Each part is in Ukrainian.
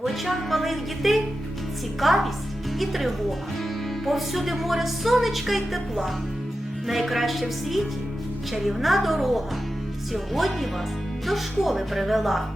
В очах малих дітей цікавість і тривога. Повсюди море сонечка й тепла. Найкраще в світі чарівна дорога. Сьогодні вас до школи привела.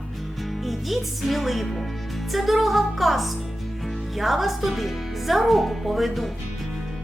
Ідіть сміливо, це дорога в казку. Я вас туди за руку поведу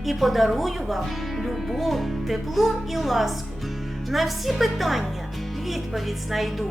і подарую вам любов, тепло і ласку. На всі питання відповідь знайду.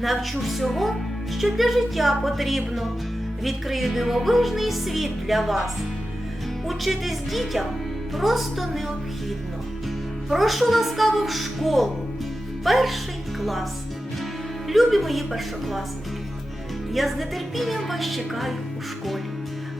Навчу всього, що для життя потрібно. Відкрию дивовижний світ для вас. Учитись дітям просто необхідно. Прошу ласкаво в школу, в перший клас. Любі мої першокласники, я з нетерпінням вас чекаю у школі.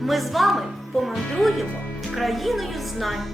Ми з вами помандруємо країною знань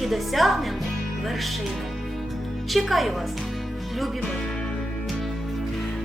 і досягнемо вершини. Чекаю вас, любі мої.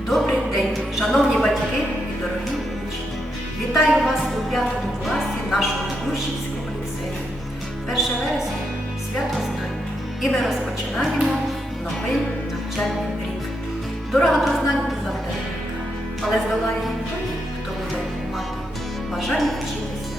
Добрий день, шановні батьки і дорогі учні. Вітаю вас у п'ятому класі нашого Гущівського ліцею. 1 вересня свято знань. І ми розпочинаємо новий навчальний рік. Дорога до знань завданника, але здолає той, хто буде мати бажання вчитися,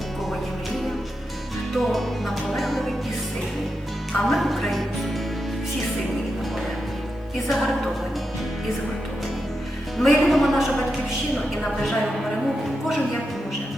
у кого є мрія, хто наполегливий і сильний. А ми, українці, всі сильні і наполегливі, і загартовані, і згуртовані. Ми любимо нашу батьківщину і наближаємо перемогу кожен як може.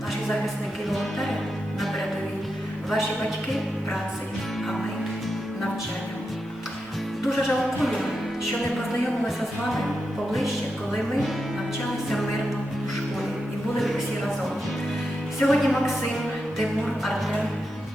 Наші захисники волонтери на передовій, ваші батьки працею, а ми навчанням. Дуже жалкую, що не познайомилися з вами поближче, коли ми навчалися мирно у школі і були всі разом. Сьогодні Максим, Тимур, Артем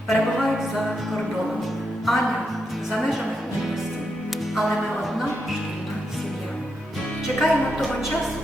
перебувають за кордоном, Аня за межами області, але ми одна. Чекаємо того часу,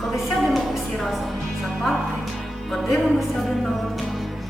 коли сядемо усі разом за парти, подивимося один на одного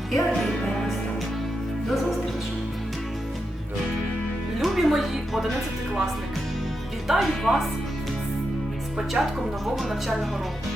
і обіймемося. До зустрічі! Любі мої одинадцятикласники, вітаю вас з початком нового навчального року.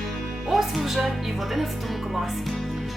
Ось ви вже і в 11 класі.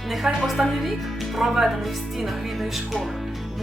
Нехай останній рік, проведений в стінах рідної школи,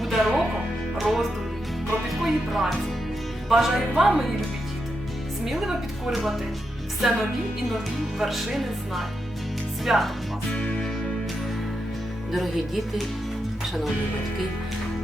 буде роком роздумів, кропіткої праці. Бажаю вам, мої любі сміливо підкорювати все нові і нові вершини знань. Святом вас! Дорогі діти, шановні батьки,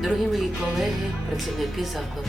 дорогі мої колеги, працівники закладу.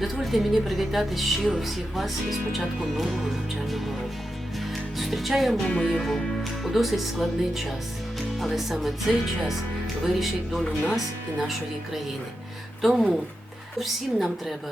Дозвольте мені привітати щиро всіх вас із початком нового навчального року. Зустрічаємо ми його у досить складний час, але саме цей час вирішить долю нас і нашої країни. Тому всім нам треба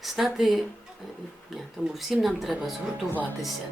стати. Тому всім нам треба згуртуватися,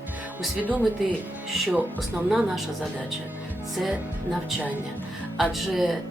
усвідомити, що основна наша задача це навчання, адже е,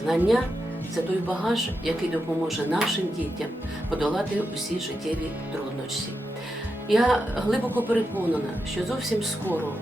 знання це той багаж, який допоможе нашим дітям подолати усі життєві труднощі. Я глибоко переконана, що зовсім скоро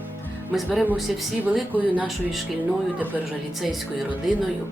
ми зберемося всі великою нашою шкільною, тепер вже ліцейською родиною.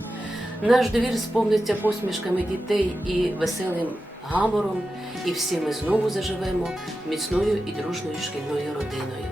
Наш двір сповниться посмішками дітей і веселим гамором, і всі ми знову заживемо міцною і дружною шкільною родиною.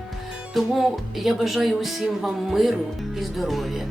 Тому я бажаю усім вам миру і здоров'я.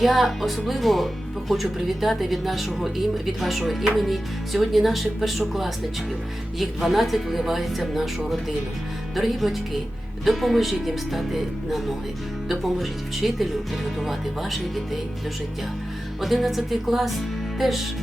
Я особливо хочу привітати від нашого ім, від вашого імені сьогодні наших першокласничків. Їх 12 вливається в нашу родину. Дорогі батьки, допоможіть їм стати на ноги, допоможіть вчителю підготувати ваших дітей до життя. 11 клас теж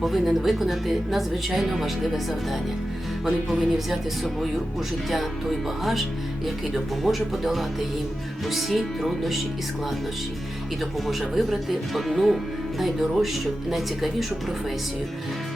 повинен виконати надзвичайно важливе завдання. Вони повинні взяти з собою у життя той багаж, який допоможе подолати їм усі труднощі і складнощі, і допоможе вибрати одну найдорожчу, найцікавішу професію.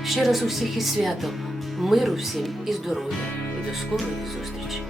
Ще раз усіх із святом, миру всім і здоров'я, і до скорої зустрічі!